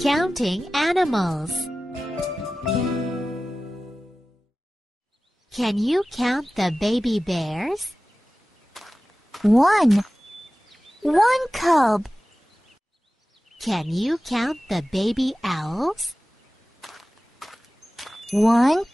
Counting animals. Can you count the baby bears? One. One cub. Can you count the baby owls? One.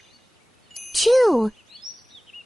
Two.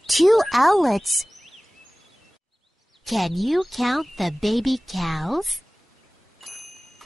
Two owlets. Can you count the baby cows?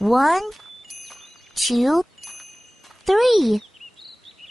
One. Two. Three.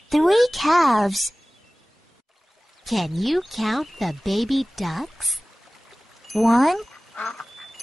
Three calves. Can you count the baby ducks? One,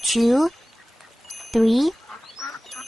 two, three,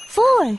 four.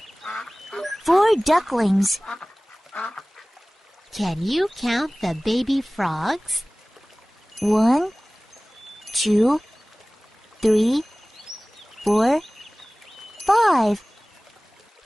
Four ducklings. Can you count the baby frogs? One, two, three, four, five.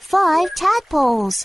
Five tadpoles.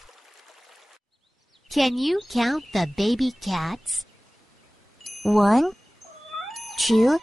Can you count the baby cats? One, two,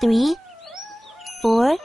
three, four,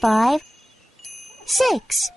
five, six.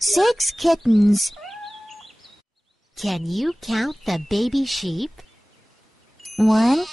Six kittens. Can you count the baby sheep? One,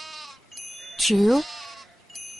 two,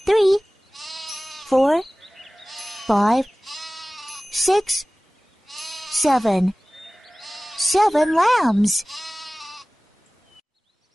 three, four, five, six, seven. Seven lambs.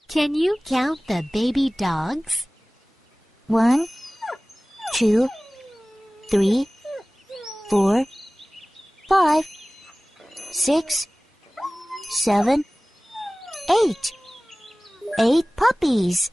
Can you count the baby dogs? One, two, three, four, five, six, seven, eight. Eight puppies.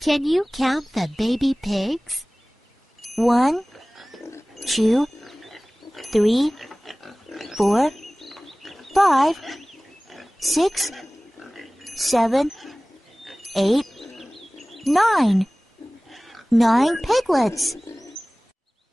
Can you count the baby pigs? One, two, three, four, five, six, seven, eight, nine. Nine piglets.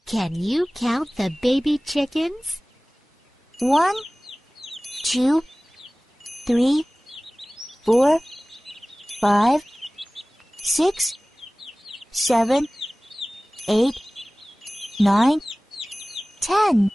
Can you count the baby chickens? One, two, three, four, five, six, seven, eight, nine, ten.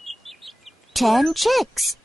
Ten chicks.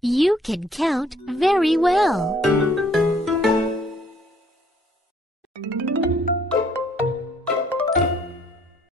You can count very well.